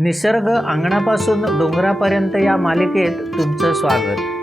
निसर्ग अंगणापासून डोंगरापर्यंत या मालिकेत तुमचं स्वागत.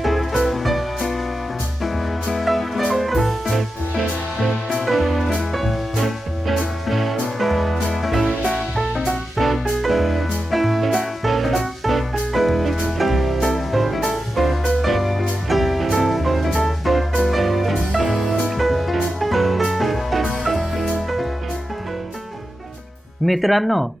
मित्रांनो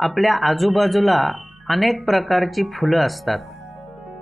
आपल्या आजूबाजूला अनेक प्रकारची फुलं असतात.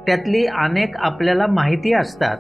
त्यातली अनेक आपल्याला माहिती असतात.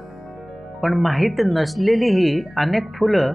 पण माहीत नसलेलीही अनेक फुलं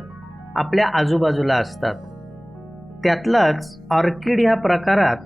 आपल्या आजूबाजूला असतात. त्यातलाच ऑर्किड ह्या प्रकारात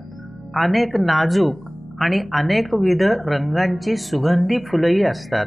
अनेक नाजूक आणि अनेकविध रंगांची सुगंधी फुलंही असतात.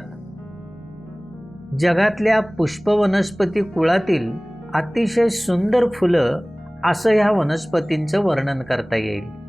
जगातल्या पुष्पवनस्पती कुळातील अतिशय सुंदर फुलं असं ह्या वनस्पतींचं वर्णन करता येईल.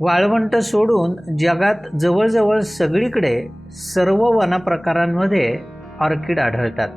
वाळवंट सोडून जगात जवळजवळ सगळीकडे सर्व वनप्रकारांमध्ये ऑर्किड आढळतात.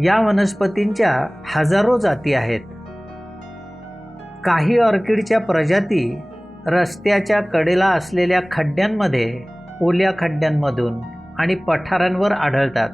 या वनस्पतींच्या हजारो जाती आहेत. काही ऑर्किडच्या प्रजाती रस्त्याच्या कडेला असलेल्या खड्ड्यांमध्ये ओल्या खड्ड्यांमधून आणि पठारांवर आढळतात.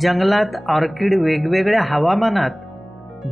जंगलात ऑर्किड वेगवेगळ्या हवामानात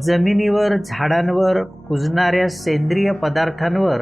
जमिनीवर झाडांवर कुजणाऱ्या सेंद्रिय पदार्थांवर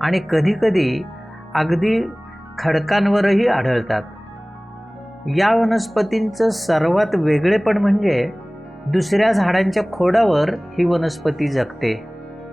आणि कधीकधी अगदी खडकांवरही आढळतात. या वनस्पतींचं सर्वात वेगळेपण म्हणजे दुसऱ्या झाडांच्या खोडावर ही वनस्पती जगते.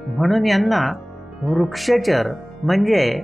म्हणून यांना वृक्षचर म्हणजे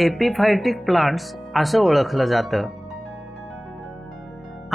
एपिफायटिक प्लांट्स असं ओळखलं जातं.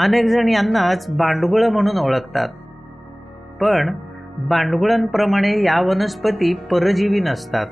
अनेक जण यांनाच बांडगुळं म्हणून ओळखतात. पण बांडगुळांप्रमाणे या वनस्पती परजीवी नसतात.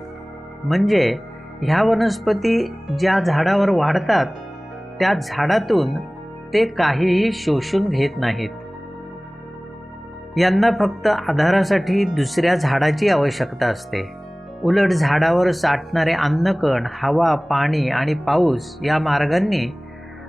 म्हणजे ह्या वनस्पती ज्या झाडावर वाढतात त्या झाडातून ते काहीही शोषून घेत नाहीत. यांना फक्त आधारासाठी दुसऱ्या झाडाची आवश्यकता असते. उलट झाडावर साठणारे अन्नकण हवा पाणी आणि पाऊस या मार्गांनी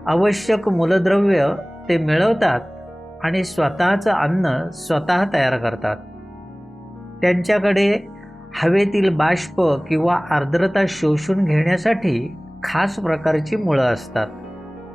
आवश्यक मूलद्रव्य ते मिळवतात आणि स्वतःचं अन्न स्वतः तयार करतात. त्यांच्याकडे हवेतील बाष्प किंवा आर्द्रता शोषून घेण्यासाठी खास प्रकारची मुळं असतात.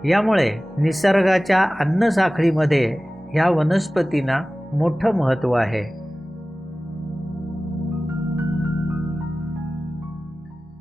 यामुळे निसर्गाच्या अन्नसाखळीमध्ये ह्या वनस्पतींना मोठं महत्त्व आहे.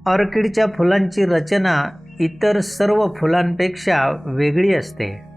ऑर्किडच्या फुलांची रचना इतर सर्व फुलांपेक्षा वेगळी असते.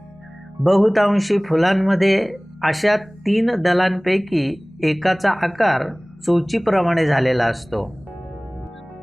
बहुतांशी फुलांमध्ये अशा तीन दलांपैकी एकाचा आकार चोचीप्रमाणे झालेला असतो.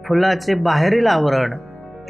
फुलाचे बाहेरील आवरण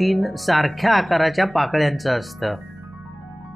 तीन सारख्या आकाराच्या पाकळ्यांचं असतं.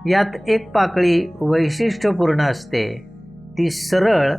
यात एक पाकळी वैशिष्ट्यपूर्ण असते. ती सरळ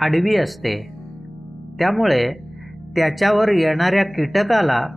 आडवी असते. त्यामुळे त्याच्यावर येणाऱ्या कीटकाला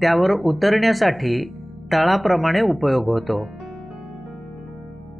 त्यावर उतरण्यासाठी तळाप्रमाणे उपयोग होतो.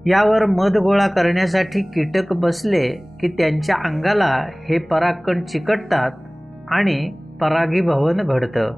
यावर मध गोळा करण्यासाठी कीटक बसले की त्यांच्या अंगाला हे परागकण चिकटतात आणि परागीभवन घडतं.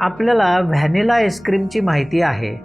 आपल्याला व्हॅनिला आईस्क्रीमची माहिती आहे.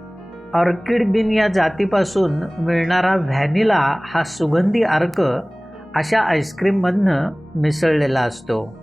ऑर्किड बिन या जातीपासून मिळणारा व्हॅनिला हा सुगंधी अर्क अशा आईस्क्रीममधनं मिसळलेला असतो.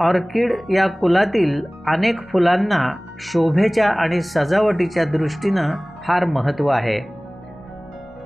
ऑर्किड या कुलातील अनेक फुलांना शोभेच्या आणि सजावटीच्या दृष्टीनं फार महत्त्व आहे.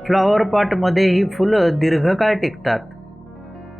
फ्लॉवर पॉटमध्ये ही फुलं दीर्घकाळ टिकतात.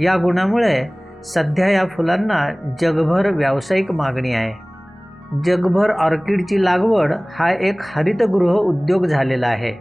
या गुणामुळे सध्या या फुलांना जगभर व्यावसायिक मागणी आहे. जगभर ऑर्किडची लागवड हा एक हरितगृह उद्योग झालेला आहे.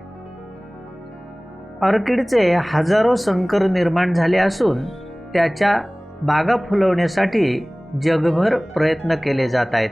ऑर्किडचे हजारो संकर निर्माण झाले असून त्याच्या बागा फुलवण्यासाठी जगभर प्रयत्न केले जात आहेत.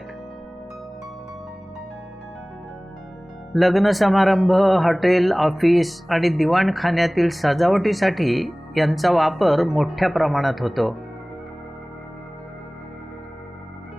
लग्न समारंभ हॉटेल ऑफिस आणि दिवाणखान्यातील सजावटीसाठी यांचा वापर मोठ्या प्रमाणात होतो.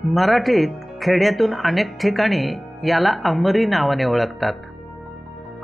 मराठीत खेड्यातून अनेक ठिकाणी याला अमरी नावाने ओळखतात.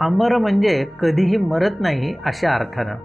अमर म्हणजे कधीही मरत नाही अशा अर्थानं.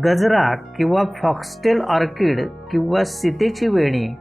गजरा किंवा फॉक्सटेल ऑर्किड किंवा सीतेची वेणी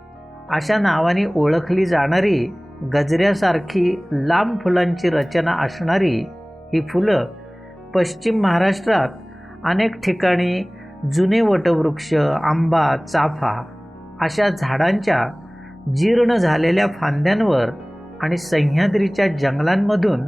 अशा नावाने ओळखली जाणारी गजऱ्यासारखी लांब फुलांची रचना असणारी ही फुलं पश्चिम महाराष्ट्रात अनेक ठिकाणी जुने वटवृक्ष आंबा चाफा अशा झाडांच्या जीर्ण झालेल्या फांद्यांवर आणि सह्याद्रीच्या जंगलांमधून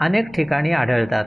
अनेक ठिकाणी आढळतात.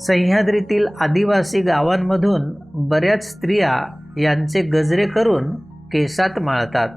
सह्याद्रीतील आदिवासी गावांमधून बऱ्याच स्त्रिया यांचे गजरे करून केसात माळतात.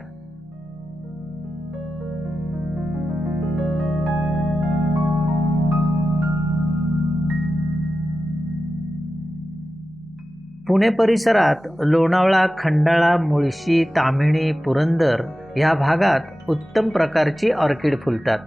पुणे परिसरात लोणावळा खंडाळा मुळशी ताम्हिणी पुरंदर या भागात उत्तम प्रकारची ऑर्किड फुलतात.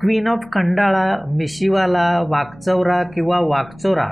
क्वीन ऑफ खंडाळा मिशिवाला वाकचौरा किंवा वाकचोरा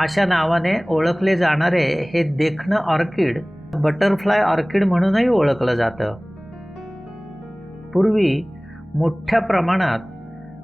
अशा नावाने ओळखले जाणारे हे देखणं ऑर्किड बटरफ्लाय ऑर्किड म्हणूनही ओळखलं जातं. पूर्वी मोठ्या प्रमाणात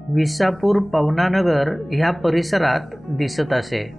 विसापूर पवनानगर ह्या परिसरात दिसत असे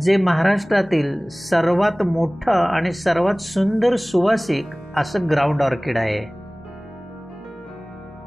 जे महाराष्ट्रातील सर्वात मोठं आणि सर्वात सुंदर सुवासिक असं ग्राउंड ऑर्किड आहे.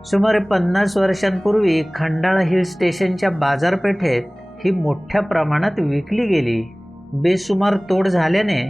सुमारे पन्नास वर्षांपूर्वी खंडाळा हिल स्टेशनच्या बाजारपेठेत ही मोठ्या प्रमाणात विकली गेली. बेसुमार तोड झाल्याने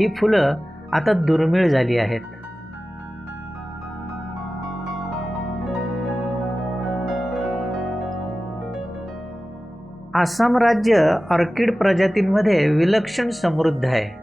ही फुलं आता दुर्मिळ झाली आहेत. आसाम राज्य ऑर्किड प्रजातींमध्ये विलक्षण समृद्ध आहे.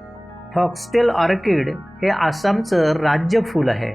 फॉक्सटेल ऑर्किड हे आसामचं राज्य फूल आहे.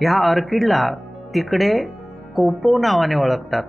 ह्या ऑर्किडला तिकडे कोपो नावाने ओळखतात.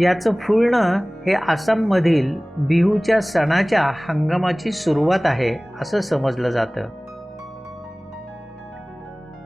याचं फुलणं हे आसाममधील बिहूच्या सणाच्या हंगामाची सुरुवात आहे असं समजलं जातं.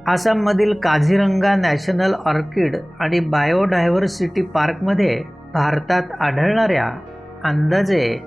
आसाममधील काझीरंगा नॅशनल ऑर्किड आणि बायोडायव्हर्सिटी पार्कमध्ये भारतात आढळणाऱ्या अंदाजे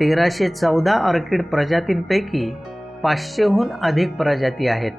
तेराशे चौदा ऑर्किड प्रजातींपैकी पाचशेहून अधिक प्रजाती आहेत.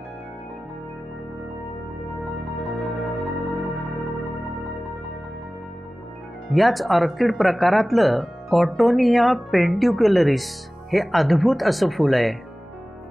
याच ऑर्किड प्रकारातलं कॉटोनिया पेंट्युक्युलरिस हे अद्भुत असं फूल आहे.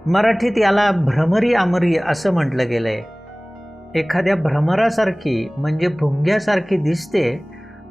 मराठीत याला भ्रमरी आमरी असं म्हटलं गेलं आहे एखाद्या भ्रमरासारखी म्हणजे भुंग्यासारखी दिसते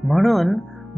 म्हणून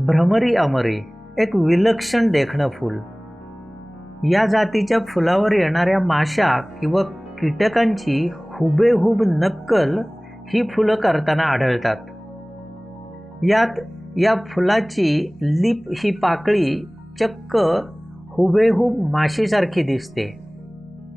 भ्रमरी अमरी एक विलक्षण देखणं फूल. या जातीच्या फुलावर येणाऱ्या माशा किंवा कीटकांची हुबेहूब नक्कल ही फुलं करताना आढळतात. यात या फुलाची लिप ही पाकळी चक्क हुबेहूब माशीसारखी दिसते.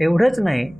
एवढंच नाही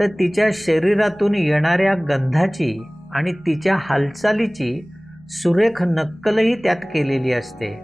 तर तिच्या शरीरातून येणाऱ्या गंधाची आणि तिच्या हालचालीची सुरेख नक्कलही त्यात केलेली असते.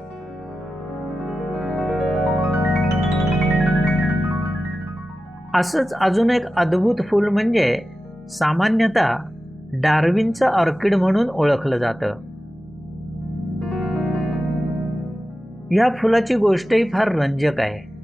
असंच अजून एक अद्भुत फूल म्हणजे सामान्यतः डार्विनचं ऑर्किड म्हणून ओळखलं जातं. या फुलाची गोष्टही फार रंजक आहे.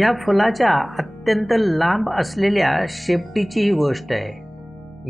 या फुलाच्या अत्यंत लांब असलेल्या शेपटीची ही गोष्ट आहे.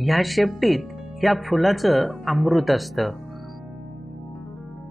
ह्या शेपटीत ह्या फुलाचं अमृत असतं.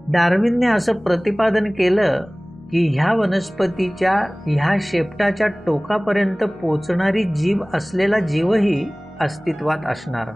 डार्विनने असं प्रतिपादन केलं की ह्या वनस्पतीच्या ह्या शेपटाच्या टोकापर्यंत पोचणारी जीव असलेला जीवही अस्तित्वात असणार.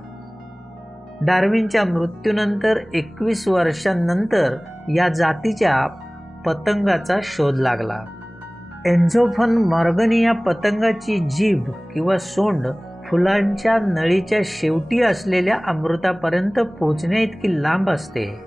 डार्विनच्या मृत्यूनंतर एकवीस वर्षांनंतर या जातीच्या पतंगाचा शोध लागला. एन्झोफन मॉर्गनी या पतंगाची जीभ किंवा सोंड फुलांच्या नळीच्या शेवटी असलेल्या अमृतापर्यंत पोचण्या इतकी लांब असते.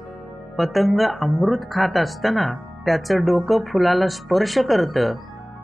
पतंग अमृत खात असताना त्याचं डोकं फुलाला स्पर्श करतं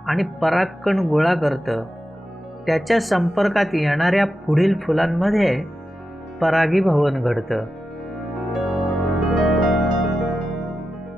आणि परागकण गोळा करतं. त्याच्या संपर्कात येणाऱ्या पुढील फुलांमध्ये परागीभवन घडतं.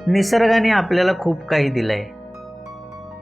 निसर्गाने आपल्याला खूप काही दिलंय.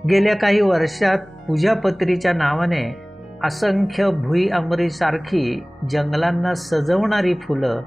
गेल्या काही वर्षात पूजापत्रीच्या नावाने असंख्य भुई अमरीसारखी जंगलांना सजवणारी फुलं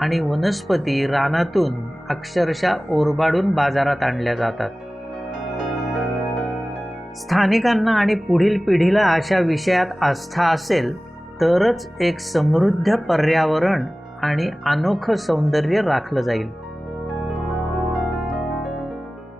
आणि वनस्पती रानातून अक्षरशः ओरबाडून बाजारात आणल्या जातात. स्थानिकांना आणि पुढील पिढीला अशा विषयात आस्था असेल तरच एक समृद्ध पर्यावरण आणि अनोखं सौंदर्य राखलं जाईल.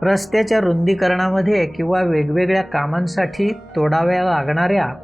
रस्त्याच्या रुंदीकरणामध्ये किंवा वेगवेगळ्या कामांसाठी तोडाव्या लागणाऱ्या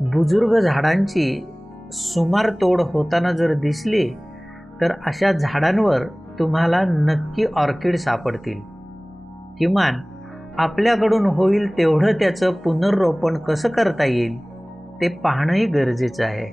बुजुर्ग झाडांची सुमार तोड होताना जर दिसली तर अशा झाडांवर तुम्हाला नक्की ऑर्किड सापडतील. किमान आपल्याकडून होईल तेवढं त्याचं पुनर्रोपण कसं करता येईल ते पाहणंही गरजेचं आहे.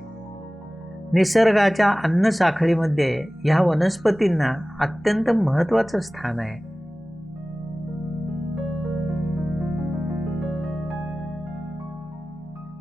निसर्गाच्या अन्नसाखळीमध्ये ह्या वनस्पतींना अत्यंत महत्त्वाचं स्थान आहे.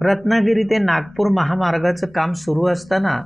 रत्नागिरी ते नागपूर महामार्गाचं काम सुरू असताना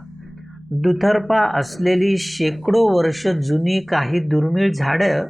दुतर्फा असलेली शेकडो वर्ष जुनी काही दुर्मिळ झाडं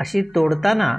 अशी तोडताना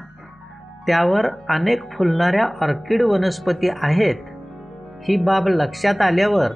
त्यावर अनेक फुलणाऱ्या ऑर्किड वनस्पती आहेत. ही बाब लक्षात आल्यावर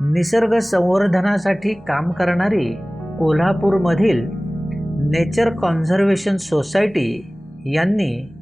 निसर्ग संवर्धनासाठी काम करणारी कोल्हापूरमधील नेचर कॉन्झर्वेशन सोसायटी यांनी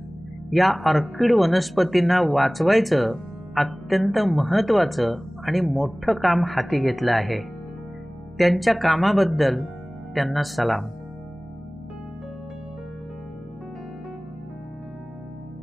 या ऑर्किड वनस्पतींना वाचवायचं अत्यंत महत्त्वाचं आणि मोठं काम हाती घेतलं आहे. त्यांच्या कामाबद्दल त्यांना सलाम.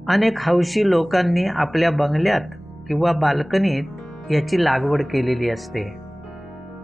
अनेक हौशी लोकांनी आपल्या बंगल्यात किंवा बाल्कनीत याची लागवड केलेली असते.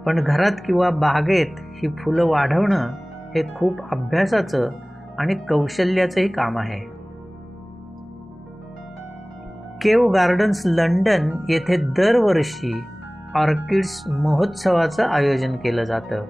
पण घरात किंवा बागेत ही फुलं वाढवणं हे खूप अभ्यासाचं आणि कौशल्याचंही काम आहे. केव गार्डन्स लंडन येथे दरवर्षी ऑर्किड्स महोत्सवाचं आयोजन केलं जातं.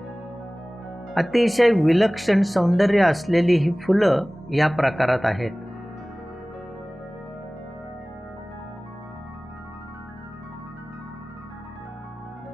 अतिशय विलक्षण सौंदर्य असलेली ही फुलं या प्रकारात आहेत.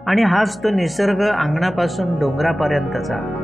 आणि हाच तो निसर्ग अंगणापासून डोंगरापर्यंतचा.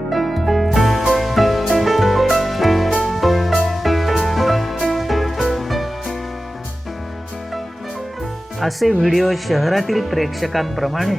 असे व्हिडिओ शहरातील प्रेक्षकांप्रमाणे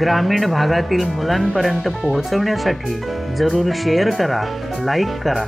ग्रामीण भागातील मुलांपर्यंत पोहोचवण्यासाठी जरूर शेअर करा लाईक करा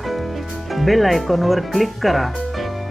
बेल आयकॉनवर क्लिक करा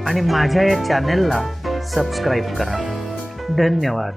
आणि माझ्या या चॅनेलला सबस्क्राईब करा. धन्यवाद.